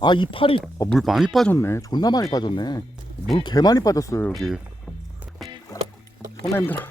아 이 팔이. 아, 물 많이 빠졌네. 존나 많이 빠졌네. 물 개 많이 빠졌어요 여기. 손에 힘들어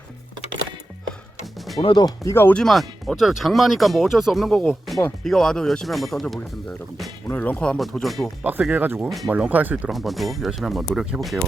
오늘도 비가 오지만 어차피 장마니까 뭐 어쩔 수 없는 거고. 한번 비가 와도 열심히 한번 던져보겠습니다 여러분들. 오늘 런커 한번 도전 또 빡세게 해가지고 한번 런커 할 수 있도록 한번 또 열심히 한번 노력해볼게요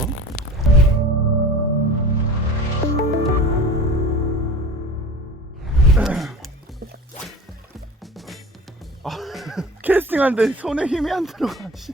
캐스팅하는데 손에 힘이 안 들어가. 씨.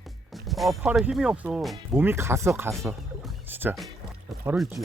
어 팔에 힘이 없어. 몸이 갔어 갔어. 진짜. 야, 바로 있지.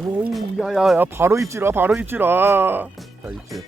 오우 야야야 바로 입지라 바로 입지라. 자 입지.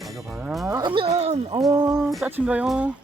가져가면 어 까친가요?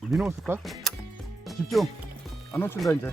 민호 쓸까? 집중. 안 놓친다 이제.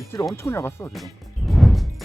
입질이 엄청 나갔어 지금.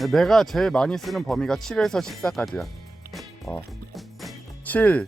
내가 제일 많이 쓰는 범위가 7에서 14까지야. 어. 7,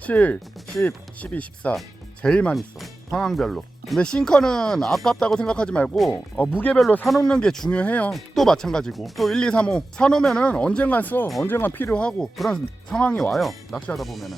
7, 10, 12, 14. 제일 많이 써. 상황별로. 근데 싱커는 아깝다고 생각하지 말고 어, 무게별로 사놓는 게 중요해요. 또 마찬가지고. 또 1, 2, 3, 5 사놓으면은 언젠간 써. 언젠간 필요하고 그런 상황이 와요. 낚시하다 보면은.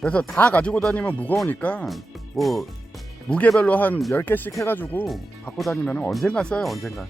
그래서 다 가지고 다니면 무거우니까 뭐 무게별로 한 10개씩 해가지고 갖고 다니면 언젠간 써요. 언젠간.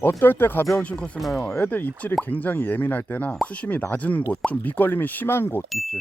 어떨 때 가벼운 싱커 쓰나요? 애들 입질이 굉장히 예민할 때나 수심이 낮은 곳, 좀 밑걸림이 심한 곳 입질.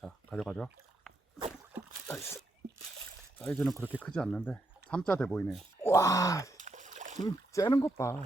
자, 가져가죠. 사이즈는 그렇게 크지 않는데 3자 돼 보이네요. 와, 힘 째는 것 봐.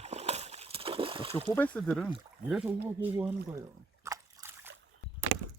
역시 호베스들은 이래서 호호호 하는 거예요.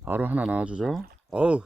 바로 하나 나와주죠. 어우,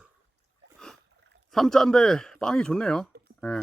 3자인데 빵이 좋네요. 예.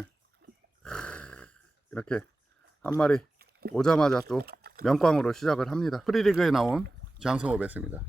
이렇게 한 마리 오자마자 또 명꽝으로 시작을 합니다. 프리리그에 나온 장성호 배스입니다.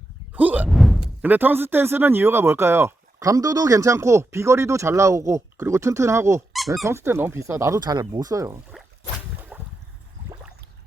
근데 텅스텐 쓰는 이유가 뭘까요? 감도도 괜찮고 비거리도 잘 나오고 그리고 튼튼하고 근데 텅스텐 너무 비싸. 나도 잘 못 써요.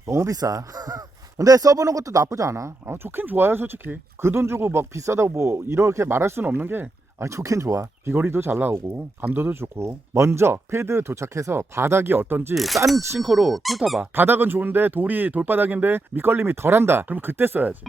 너무 비싸. 근데 써보는 것도 나쁘지 않아. 아, 좋긴 좋아요, 솔직히. 그 돈 주고 막 비싸다고 뭐 이렇게 말할 수는 없는 게 아, 좋긴 좋아. 비거리도 잘 나오고, 감도도 좋고. 먼저, 필드 도착해서 바닥이 어떤지 싼 싱커로 훑어봐. 바닥은 좋은데, 돌이 돌바닥인데, 밑걸림이 덜 한다. 그럼 그때 써야지.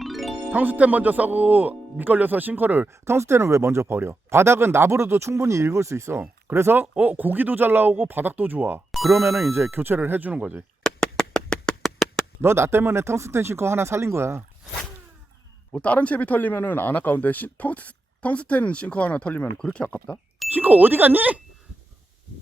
텅스텐 먼저 써고, 밑걸려서 싱커를, 텅스텐은 왜 먼저 버려? 바닥은 납으로도 충분히 읽을 수 있어. 그래서, 어, 고기도 잘 나오고, 바닥도 좋아. 그러면은 이제 교체를 해주는 거지. 너 나 때문에 텅스텐 싱커 하나 살린 거야. 뭐 다른 채비 털리면은 안 아까운데 시, 텅스, 텅스텐 싱커 하나 털리면 그렇게 아깝다? 싱커 어디 갔니?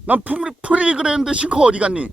난 프리, 프리 그랬는데 싱커 어디 갔니?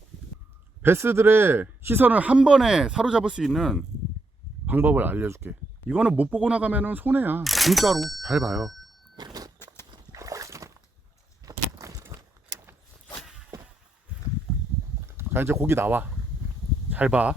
베스들의 시선을 한 번에 사로잡을 수 있는 방법을 알려줄게. 이거는 못 보고 나가면은 손해야. 진짜로. 잘 봐요. 자 이제 고기 나와. 잘 봐.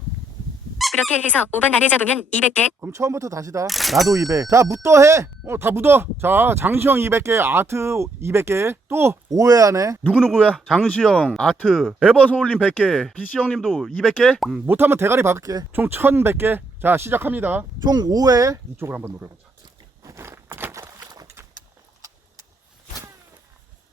그렇게 해서 5번 안에 잡으면 200개, 그럼 처음부터 다시다. 나도 200. 자, 묻더 해. 어, 다 묻어. 자, 장시영 200개, 아트 200개. 또 5회 안에 누구누구야? 장시영, 아트, 에버소울님 100개, 비시영님도 200개. 음, 못하면 대가리 박을게. 총 1100개. 자, 시작합니다. 총 5회. 이쪽을 한번 노려보자.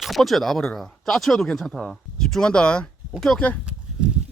첫 번째 나와버려라. 짜치어도 괜찮다. 집중한다. 오케이, 오케이.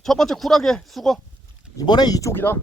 첫 번째 쿨하게 수고. 이번에 이쪽이다.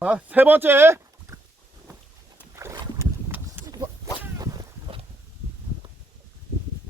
아, 세 번째.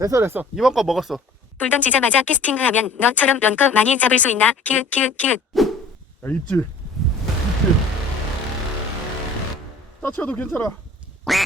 됐어, 됐어. 이번 거 먹었어. 불 던지자마자 캐스팅을 하면 너처럼 런커 많이 잡을 수 있나? 키읔 키읔 키읔. 야, 입질. 입질. 짜치어도 괜찮아.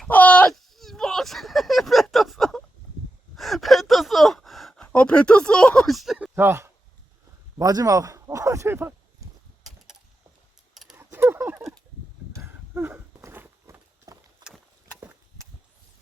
아, 씨, 뭐, 뱉었어. 뱉었어. 어, 뱉었어. 씨. 자, 마지막. 아, 제발. 제발.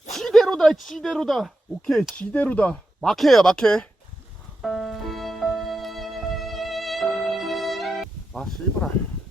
지대로다, 지대로다. 오케이, 지대로다. 막해야, 막해. 아, 씨부라.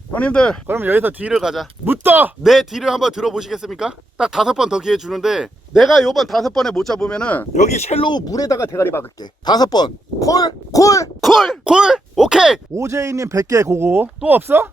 형님들, 그럼 여기서 뒤를 가자. 묻더! 내 뒤를 한번 들어보시겠습니까? 딱 다섯 번 더 기회 주는데, 내가 요번 다섯 번에 못 잡으면은, 여기 쉘로우 물에다가 대가리 박을게. 다섯 번. 콜, 콜, 콜, 콜! 오케이! 오제이님 100개 고고. 또 없어?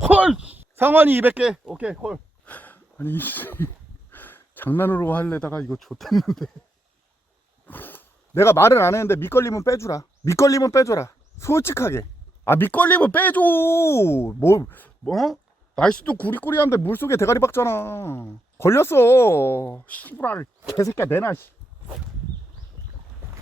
콜! 상환이 200개. 오케이, 콜. 아니, 씨. 장난으로 할래다가 이거 좋댔는데. 내가 말을 안 했는데 밑걸림은 빼주라. 밑걸림은 빼줘라. 솔직하게. 아 밑걸림은 빼줘. 뭐 뭐? 날씨도 구리구리한데 물속에 대가리 박잖아. 걸렸어. 씨발 개새끼야 내놔. 씨.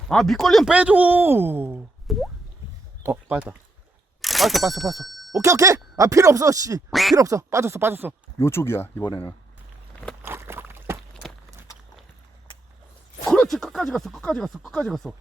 아 밑걸림 빼줘. 어 빠졌다. 빠졌어 빠졌어 빠졌어. 오케이 오케이. 아 필요 없어 씨. 필요 없어. 빠졌어 빠졌어. 요쪽이야 이번에는. 그렇지 끝까지 갔어 끝까지 갔어 끝까지 갔어.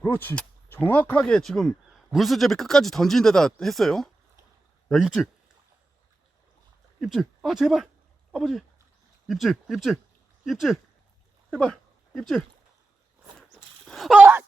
그렇지. 정확하게 지금 물수제비 끝까지 던진 데다 했어요. 야 입질. 입질. 아 제발. 아버지. 입질. 입질. 입질. 제발. 입질. 아!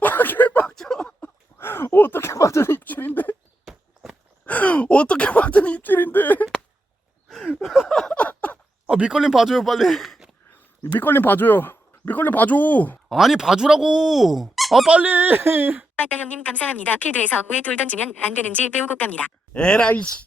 아 개빡쳐. 어떻게 받은 입질인데? 어떻게 받은 입질인데? 아 밑걸림 봐줘요 빨리. 밑걸림 봐줘요. 밑걸림 봐줘. 아니 봐주라고. 아 빨리. 빠따 형님 감사합니다. 필드에서 왜 돌 던지면 안 되는지 배우고 갑니다. 에라이씨.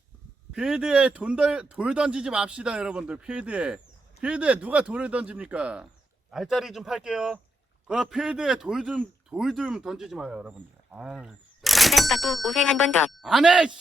필드에 돈 덜, 돌 던지지 맙시다 여러분들. 필드에. 필드에 누가 돌을 던집니까? 알짜리 좀 팔게요. 그 필드에 돌 좀 돌 좀 던지지 마요 여러분들. 아유. 시간 받고 5회 한 번 더. 안 해. 씨.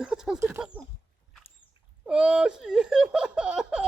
야, 간다. 아, 씨발.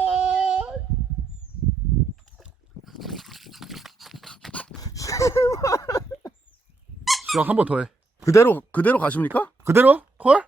씨발. 한번 더 해. 그대로 그대로 가십니까? 그대로? 콜?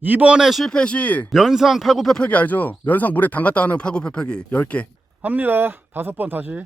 이번에 실패 시 면상 팔굽혀펴기 알죠? 면상 물에 담갔다 하는 팔굽혀펴기 10개 합니다 다섯 번 다시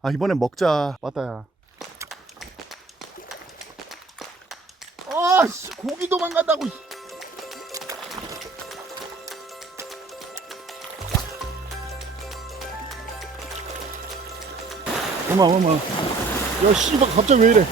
아 이번엔 먹자 빠따야 아씨 고기 도망간다고 씨. 어마 어마 야 씨발 갑자기 왜 이래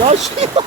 야 씨발.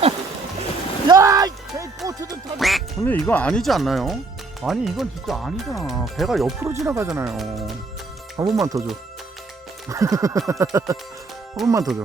야! 이 개꼬투든 타 형님 이건 아니지 않나요? 아니 이건 진짜 아니잖아. 배가 옆으로 지나가잖아요. 한 번만 더 줘. 한 번만 더 줘.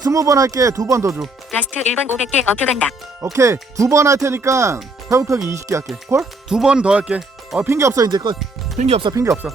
스무 번 할게. 두 번 더 줘. 라스트 1번 500개 업혀간다. 오케이. 두 번 할 테니까 팔굽혀기 20개 할게. 콜? 두 번 더 할게. 어 핑계 없어 이제 끝. 핑계 없어 핑계 없어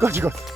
끝까지 갔어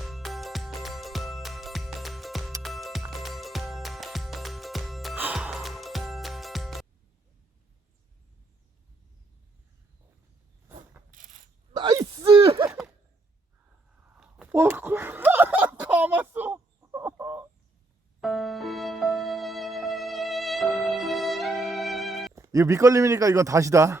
이거 밑걸림이니까 이건 다시다.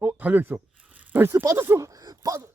어 달려있어. 나이스 빠졌어. 빠져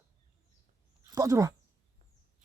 빠져라.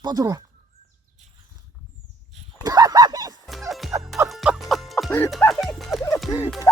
빠져라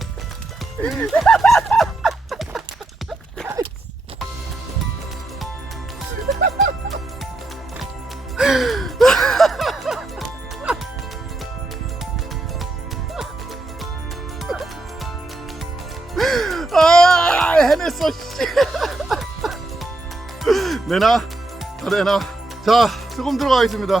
다 내놔 자 수금 들어가겠습니다.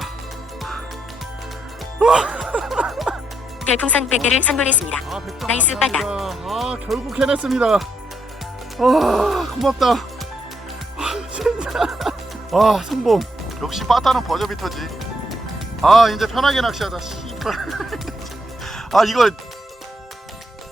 별풍선 100개를 선물했습니다. 아, 나이스 감사합니다. 빠따. 아 결국 해냈습니다. 아 고맙다. 아, 진짜. 아 성공. 역시 빠따는 버저비터지. 아 이제 편하게 낚시하자. 씨발. 아 이거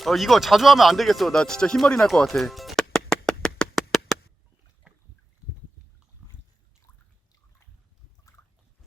어 이거 자주 하면 안 되겠어. 나 진짜 흰머리 날 것 같아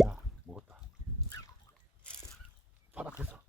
야 먹었다 바닥에서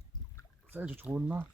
사이즈 좋나?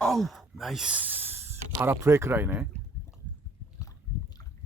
와우. 아우 나이스 바라 브레이크 라인에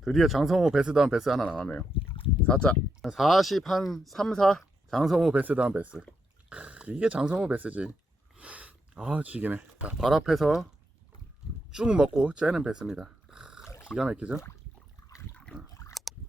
드디어 장성호 베스 다운 베스 하나 나왔네요 4자 40 한 3, 4 장성호 베스 다운 베스 크, 이게 장성호 베스지 아 지기네 자, 발 앞에서 쭉 먹고 째는 배스입니다. 기가 막히죠?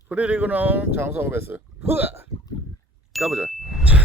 프리리그는 장성호 배스. 흐아! 까보자.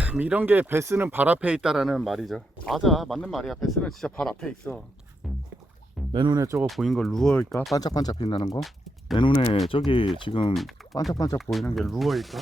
참 이런 게 배스는 발 앞에 있다라는 말이죠. 맞아, 맞는 말이야. 배스는 진짜 발 앞에 있어. 내 눈에 저거 보인 거 루어일까? 반짝반짝 빛나는 거? 내 눈에 저기 지금 반짝반짝 보이는 게 루어일까?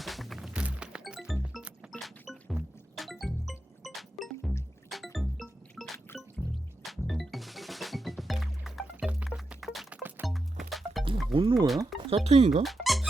뭔 루어야? 짜탱인가?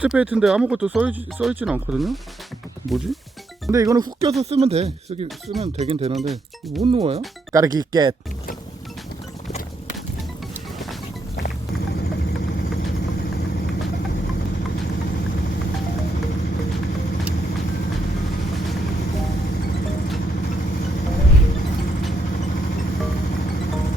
스텝베이트인데 아무것도 써있, 써있진 않거든요? 뭐지? 근데 이거는 훅 껴서 쓰면 돼. 쓰기, 쓰면 되긴 되는데. 이거 뭔 루어야? 까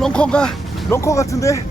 런커인가? 런커 같은데?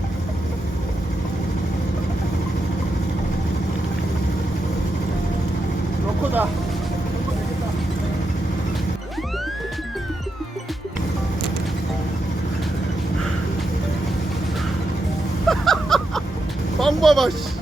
런커다. 빵 봐봐, 씨.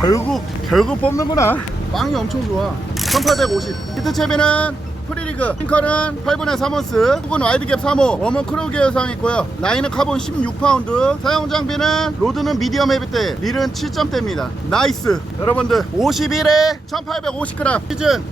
결국 결국 뽑는구나 빵이 엄청 좋아 1850 히트 채비는 프리리그 핑커는 8분의 3온스 훅은 와이드갭 3호 웜은 크로우 계열상 있고요. 라인은 카본 16파운드. 사용 장비는 로드는 미디엄 헤비대 릴은 7점대입니다. 나이스. 여러분들 51에 1850g 시즌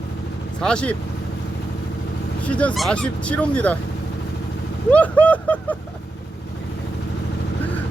40 시즌 47호입니다.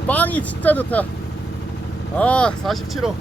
빵이 진짜 좋다. 아 47호.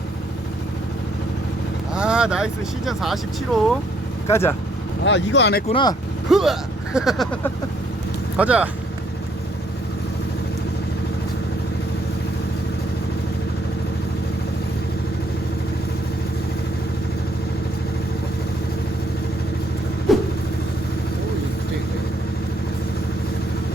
아 나이스. 시즌 47호. 가자 아 이거 안 했구나. 흐아. 가자.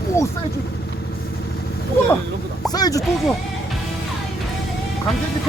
오 사이즈. 우와. 사이즈 또 좋아. 강제지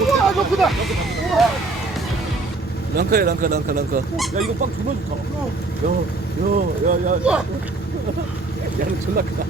우와 크다 랑커야 랑커 랑커 랑커. 야 이거 빵 존나 좋다. 야야야야 우와! 야는 존나 크다.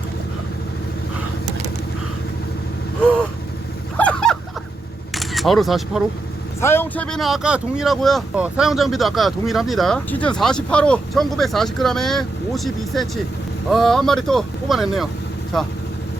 바로 48호. 사용 채비는 아까 동일하고요. 어, 사용 장비도 아까 동일합니다. 시즌 48호 1940g에 52cm 어, 한 마리 또 뽑아냈네요. 자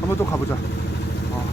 한번 또 가보자. 어,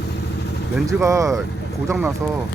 렌즈가 고장나서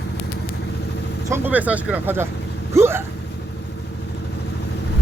1940g 가자!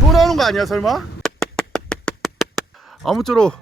또 나오는 거 아니야 설마? 아무쪼록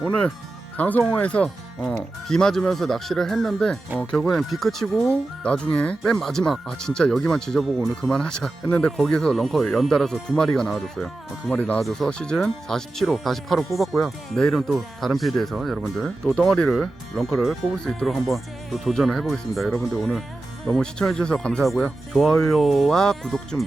오늘 장성호에서 어, 비 맞으면서 낚시를 했는데 어, 결국엔 비 끝이고 나중에 맨 마지막 아 진짜 여기만 지져보고 오늘 그만하자 했는데 거기서 런커 연달아서 두 마리가 나와줬어요. 어, 두 마리 나와줘서 시즌 47호 48호 뽑았고요. 내일은 또 다른 필드에서 여러분들 또 덩어리를 런커를 뽑을 수 있도록 한번 또 도전을 해보겠습니다. 여러분들 오늘 너무 시청해주셔서 감사하고요. 좋아요와 구독 좀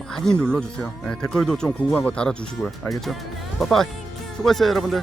많이 눌러주세요. 네, 댓글도 좀 궁금한 거 달아주시고요. 알겠죠? 빠빠이. 수고했어요 여러분들